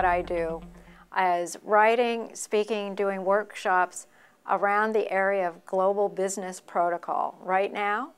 what I do is writing, speaking, doing workshops around the area of global business protocol. Right now,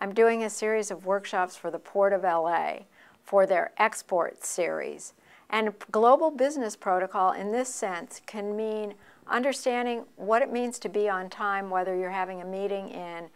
I'm doing a series of workshops for the Port of LA for their export series. And global business protocol in this sense can mean understanding what it means to be on time, whether you're having a meeting in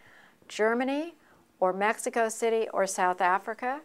Germany or Mexico City or South Africa,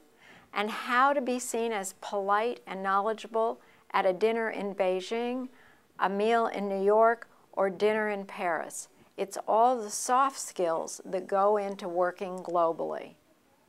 and how to be seen as polite and knowledgeable at a dinner in Beijing, a meal in New York, or dinner in Paris. It's all the soft skills that go into working globally.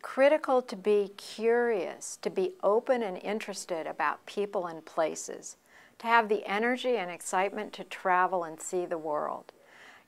Critical to be curious, to be open and interested about people and places, to have the energy and excitement to travel and see the world.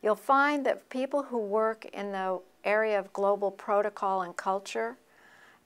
You'll find that people who work in the area of global protocol and culture,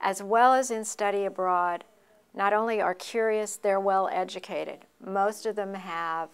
as well as in study abroad, not only are curious, they're well educated. Most of them have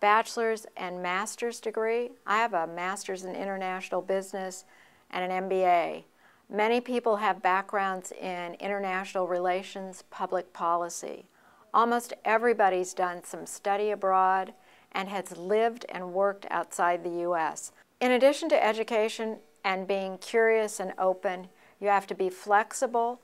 bachelor's and master's degree. I have a master's in international business and an MBA. Many people have backgrounds in international relations, public policy. Almost everybody's done some study abroad and has lived and worked outside the U.S. In addition to education and being curious and open, you have to be flexible,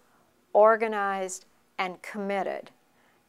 organized, and committed.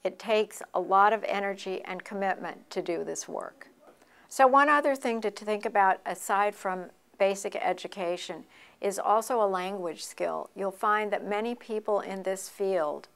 It takes a lot of energy and commitment to do this work. So one other thing to, to think about aside from basic education is also a language skill. You'll find that many people in this field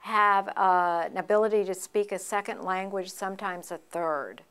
have uh, an ability to speak a second language, sometimes a third.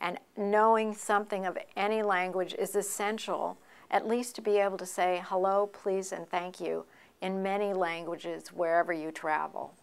And knowing something of any language is essential, at least to be able to say hello, please, and thank you in many languages wherever you travel.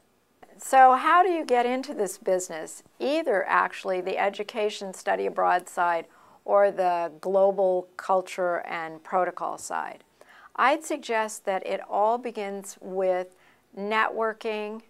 So how do you get into this business? Either actually the education study abroad side or the global culture and protocol side. I'd suggest that it all begins with networking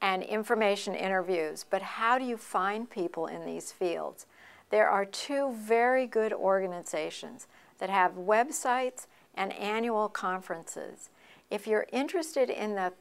and information interviews, but how do you find people in these fields? There are two very good organizations that have websites and annual conferences. If you're interested in the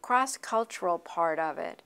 cross-cultural part of it,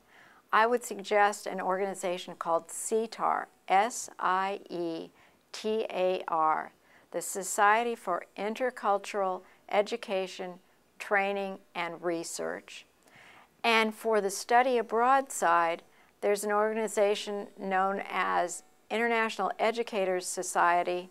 I would suggest an organization called SIETAR, S-I-E-T-A-R, the Society for Intercultural Education, Training, and Research. And for the study abroad side, there's an organization known as International Educators Society.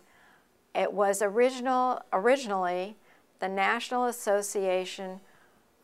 It was original, originally the National Association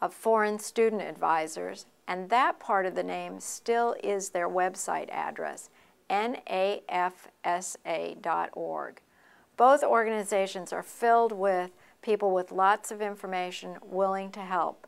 of Foreign Student Advisors, and that part of the name still is their website address, nafsa.org. Both organizations are filled with people with lots of information willing to help.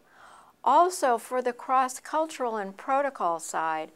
Also, for the cross-cultural and protocol side,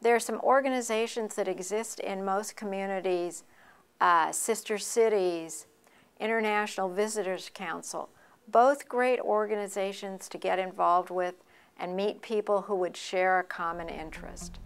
there are some organizations that exist in most communities, uh, Sister Cities, International Visitors Council, both great organizations to get involved with and meet people who would share a common interest.